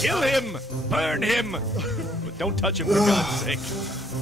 Kill him! Burn him! But don't touch him for God's sake.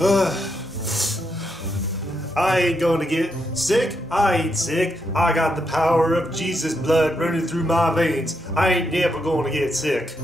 I ain't to get sick. I ain't sick. I got the power of Jesus' blood running through my veins. I ain't never to get sick.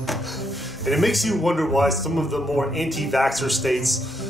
And it makes you wonder why some of the more anti vaxxer states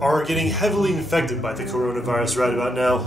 are getting heavily infected by the coronavirus right about now.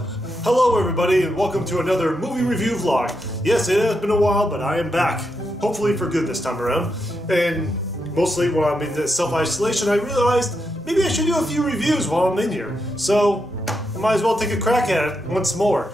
Hello, everybody, and welcome to another movie review vlog. Yes, it has been a while, but I am back. Hopefully, for good this time around. And mostly while I'm in self isolation, I realized maybe I should do a few reviews while I'm in here. So, I might as well take a crack at it once more.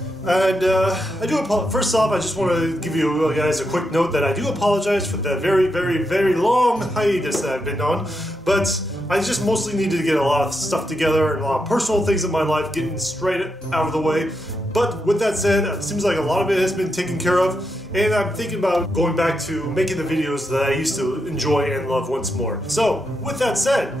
And uh, I do apo- first off, I just want to give you guys a quick note that I do apologize for the very, very, very long hiatus that I've been on. But I just mostly needed to get a lot of stuff together a lot of personal things in my life getting straight out of the way. But with that said, it seems like a lot of it has been taken care of. And I'm thinking about going back to making the videos that I used to enjoy and love once more. So, with that said,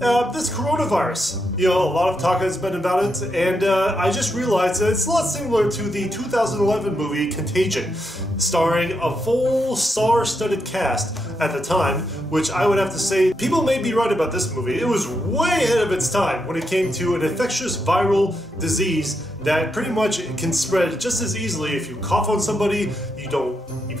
uh, this coronavirus. You know, a lot of talk has been about it, and uh, I just realized that it's a lot similar to the 2011 movie Contagion, starring a full star studded cast at the time, which I would have to say people may be right about this movie. It was way ahead of its time when it came to an infectious viral disease that pretty much can spread just as easily if you cough on somebody, you don't if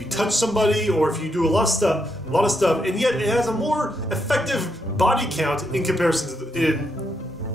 you touch somebody, or if you do a lot of stuff, a lot of stuff, and yet it has a more effective body count in comparison to the, in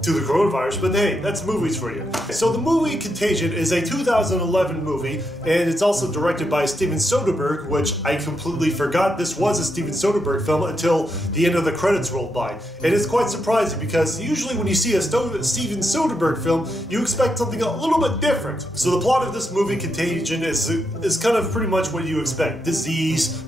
to the coronavirus, but hey, that's movies for you. So the movie Contagion is a 2011 movie, and it's also directed by Steven Soderbergh, which I completely forgot this was a Steven Soderbergh film until the end of the credits rolled by. And it's quite surprising because usually when you see a Sto- Steven Soderbergh film, you expect something a little bit different. So the plot of this movie Contagion is is kind of pretty much what you expect: disease,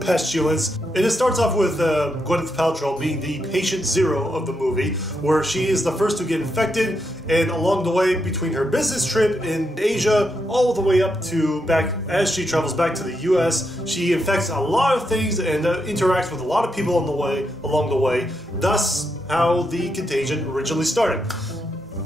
pestilence, and it starts off with uh, Gwyneth Paltrow being the patient zero of the movie, where she is the first to get infected, and along the way between her business trip in Asia, all the way up to back as she travels back to the U.S., she infects a lot of things and uh, interacts with a lot of people on the way along the way. Thus, how the contagion originally started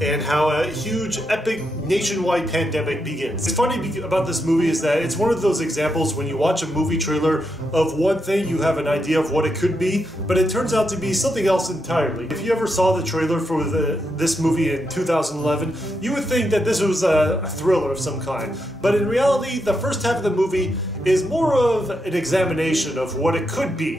and how a huge, epic, nationwide pandemic begins. It's funny about this movie is that it's one of those examples when you watch a movie trailer of one thing, you have an idea of what it could be, but it turns out to be something else entirely. If you ever saw the trailer for the, this movie in 2011, you would think that this was a, a thriller of some kind. But in reality, the first half of the movie is more of an examination of what it could be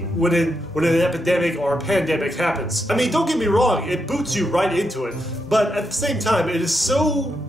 when, it, when an epidemic or a pandemic happens. I mean, don't get me wrong, it boots you right into it, but at the same time, it is so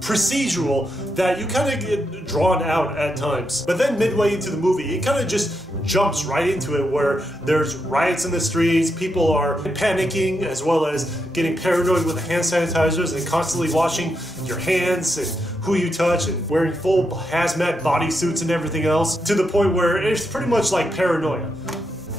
procedural that you kind of get drawn out at times. But then midway into the movie, it kind of just jumps right into it where there's riots in the streets, people are panicking as well as getting paranoid with hand sanitizers and constantly washing your hands and who you touch and wearing full hazmat bodysuits and everything else to the point where it's pretty much like paranoia.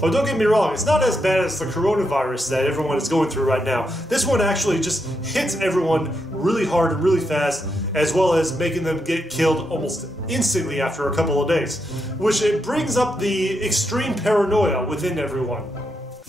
Oh, don't get me wrong, it's not as bad as the coronavirus that everyone is going through right now. This one actually just hits everyone really hard and really fast, as well as making them get killed almost instantly after a couple of days, which it brings up the extreme paranoia within everyone.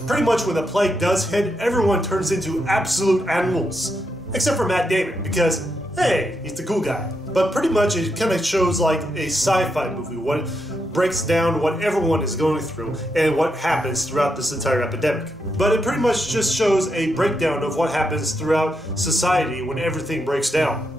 Pretty much when the plague does hit, everyone turns into absolute animals. Except for Matt Damon, because, hey, he's the cool guy. But pretty much it kind of shows like a sci-fi movie, what breaks down what everyone is going through and what happens throughout this entire epidemic. But it pretty much just shows a breakdown of what happens throughout society when everything breaks down.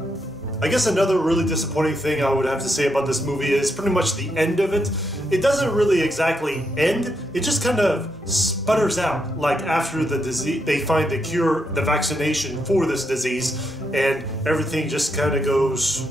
I guess another really disappointing thing I would have to say about this movie is pretty much the end of it. It doesn't really exactly end, it just kind of sputters out. Like after the disease, they find the cure, the vaccination for this disease, and everything just kind of goes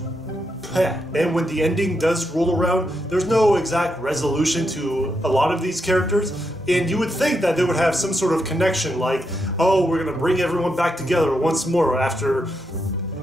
and when the ending does roll around, there's no exact resolution to a lot of these characters. And you would think that they would have some sort of connection, like, oh, we're gonna bring everyone back together once more after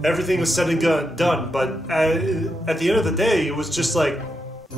everything was said and done. But at, at the end of the day, it was just like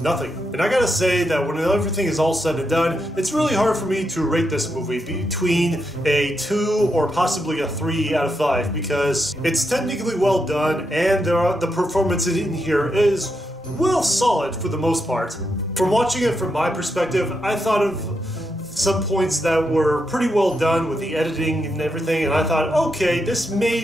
nothing. And I gotta say that when everything is all said and done, it's really hard for me to rate this movie between a 2 or possibly a 3 out of 5 because it's technically well done and are, the performance in here is well solid for the most part. From watching it from my perspective, I thought of some points that were pretty well done with the editing and everything, and I thought, okay, this may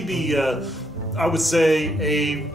be, a, I would say, a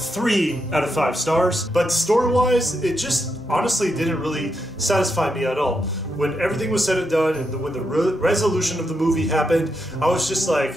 three out of five stars. But story-wise, it just honestly didn't really satisfy me at all. When everything was said and done, and when the re resolution of the movie happened, I was just like,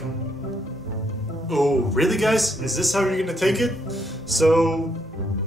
"Oh, really, guys? Is this how you're gonna take it?" So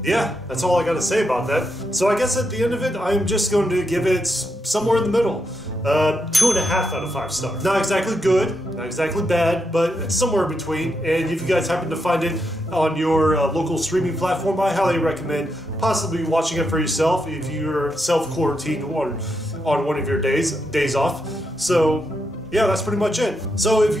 yeah, that's all I got to say about that. So I guess at the end of it, I'm just going to give it somewhere in the middle. Uh, two and a half out of five stars. Not exactly good, not exactly bad, but it's somewhere in between. And if you guys happen to find it on your uh, local streaming platform, I highly recommend possibly watching it for yourself if you're self-quarantined on, on one of your days days off. So yeah, that's pretty much it. So if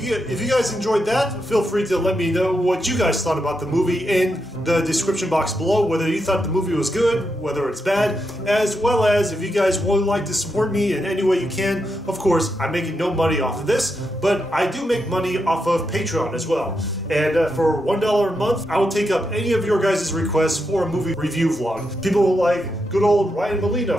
you if you guys enjoyed that, feel free to let me know what you guys thought about the movie in the description box below. Whether you thought the movie was good, whether it's bad, as well as if you guys would like to support me in any way you can. Of course, I'm making no money off of this, but I do make money off of Patreon as well. And uh, for one dollar a month, I will take up any of your guys' requests for a movie review vlog. People like good old Ryan Molina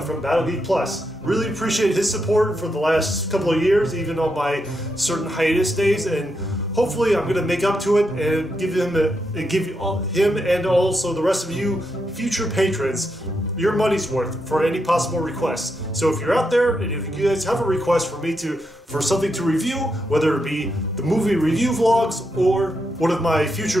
from Battle Geek Plus. Really appreciate his support for the last couple of years, even on my certain hiatus days, and hopefully I'm gonna make up to it and give him a, give him and also the rest of you future patrons your money's worth for any possible requests. So if you're out there and if you guys have a request for me to for something to review, whether it be the movie review vlogs or one of my future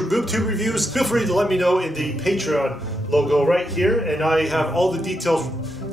BoobTube reviews, feel free to let me know in the Patreon logo right here, and I have all the details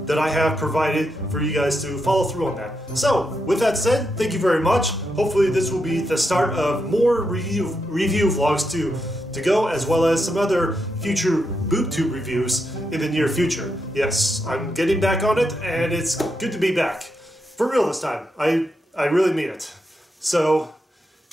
that I have provided for you guys to follow through on that. So, with that said, thank you very much. Hopefully this will be the start of more review, review vlogs to, to go, as well as some other future BoobTube reviews in the near future. Yes, I'm getting back on it, and it's good to be back. For real this time. I, I really mean it. So,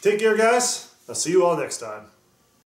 take care guys. I'll see you all next time.